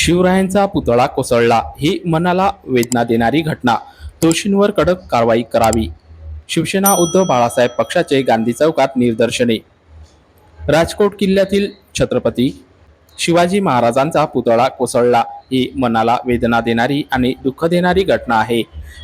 शिवरायांचा पुतळा कोसळला. ही मनाला वेदना देणारी घटना. दोषींवर कडक कारवाई करावी. शिवसेना उद्धव बाळासाहेब पक्षाचे गांधी चौकात निदर्शने. राजकोट किल्ल्यातील छत्रपती शिवाजी महाराजांचा पुतळा कोसळला. ही मनाला वेदना देणारी आणि दुःख देणारी घटना आहे.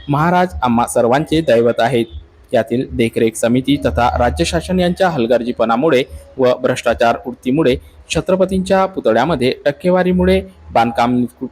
महाराज आम्हा सर्वांचे दैवत आहेत. यातील देखरेख समिती तथा राज्य शासन यांच्या हलगर्जीपणामुळे व भ्रष्टाचार वृत्तीमुळे छत्रपतींच्या पुतळ्यामध्ये टक्केवारीमुळे बांधकाम निकृ-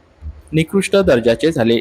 निकृष्ट दर्जाचे झाले.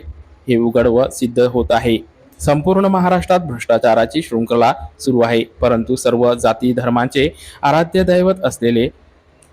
हे उघड व सिद्ध होत आहे. संपूर्ण महाराष्ट्रात भ्रष्टाचाराची शृंखला सुरू आहे. परंतु सर्व जाती धर्मांचे आराध्य दैवत असलेले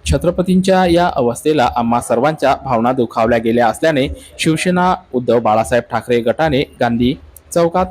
छत्रपतींच्या या अवस्थेला आम्हा सर्वांच्या भावना दुखावल्या गेल्या असल्याने शिवसेना उद्धव बाळासाहेब ठाकरे गटाने गांधी चौकात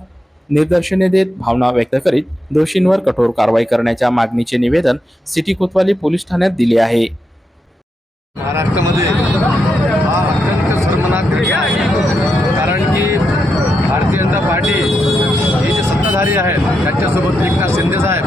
निदर्शने देत भावना व्यक्त करीत दोषींवर कठोर कारवाई करण्याच्या मागणीचे निवेदन सिटी कोतवाली पोलीस ठाण्यात दिले आहे. महाराष्ट्रामध्ये हा अत्यंत सन्मानात कारण की भारतीय जनता पार्टी हे जे सत्ताधारी आहेत त्यांच्यासोबत एकनाथ शिंदे साहेब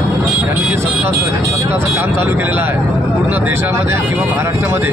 यांनी जे सत्ता सत्ताचं काम चालू केलेलं आहे पूर्ण देशामध्ये किंवा महाराष्ट्रामध्ये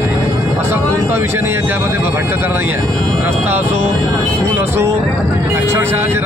असा कोणता विषय नाही आहे त्यामध्ये भ्रष्टाचार नाही आहे. रस्ता असो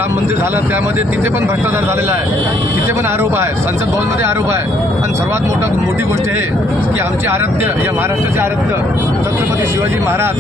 राम मंदिर झालं त्यामध्ये तिथे पण भ्रष्टाचार झालेला आहे. तिथे पण आरोप आहे. संसद भवनमध्ये आरोप आहे. आणि सर्वात मोठा मोठी गोष्ट आहे की आमचे आराध्य या महाराष्ट्राचे आराध्य छत्रपती शिवाजी महाराज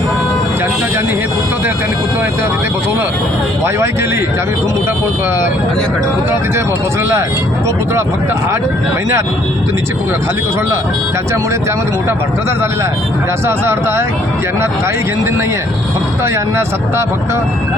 ज्यांना ज्यांनी हे पुतळं ते त्यांनी पुतळं तिथे बसवलं वाईवाई केली की आम्ही खूप मोठा पुतळा तिथे बसलेला आहे. तो पुतळा फक्त आठ महिन्यात तो निचे खाली कोसळला. त्याच्यामुळे त्यामध्ये मोठा भ्रष्टाचार झालेला आहे. याचा असा अर्थ आहे की यांना काही घेणदेण नाही आहे फक्त यांना सत्ता फक्त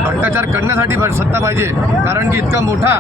भ्रष्टाचार करण्यासाठी सत्ता पाहिजे. कारण की इतका मोठा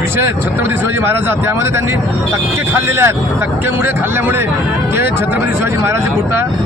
विषय छत्रपती शिवाजी महाराजा त्यामध्ये त्यांनी टक्के खाल्लेले आहेत. टक्केमुळे खाल्ल्यामुळे ते छत्रपती शिवाजी महाराज जे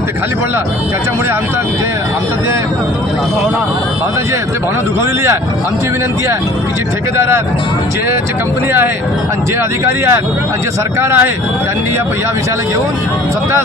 ते खाली पडला. त्याच्यामुळे आमचा आता जे ते भावना दुखावलेली आहे आमची विनंती आहे की जे ठेकेदार आहेत जे जे कंपनी आहे आणि जे अधिकारी आहेत आणि जे सरकार आहे त्यांनी या या विषयाला घेऊन स्वतः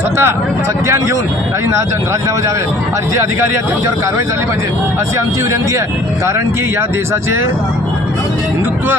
स्वतः संज्ञान घेऊन काही ना राजीनामे द्यावे. आणि जे अधिकारी आहेत त्यांच्यावर कारवाई झाली पाहिजे अशी आमची विनंती आहे. कारण की या देशाचे हिंदुत्व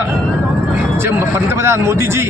पंतप्रधान मोदीजी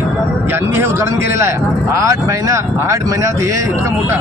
यांनी हे उद्घाटन केलेलं आहे. आठ महिना आठ महिन्यात हे इतकं मोठा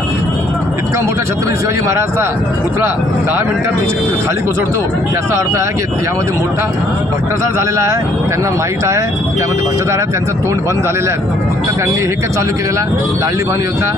इतका मोठा छत्रपती शिवाजी महाराजचा पुतळा दहा मिनिटात खाली कोसळतो. याचा अर्थ आहे की यामध्ये मोठा भ्रष्टाचार झालेला आहे. त्यांना माहीत आहे. त्यामध्ये भ्रष्टाचार आहे. त्यांचं तोंड बंद झालेलं आहे. फक्त त्यांनी हे काय चालू केलेला लाडली बहाण योजना.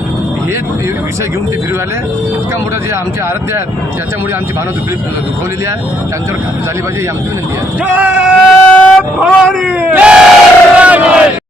हे विषय घेऊन ते फिरू आले इतका मोठा जे आमचे आराध्य आहेत त्याच्यामुळे आमची भावना दुखली दुखवलेली आहे. त्यांच्यावर झाली पाहिजे ही आमची विनंती आहे.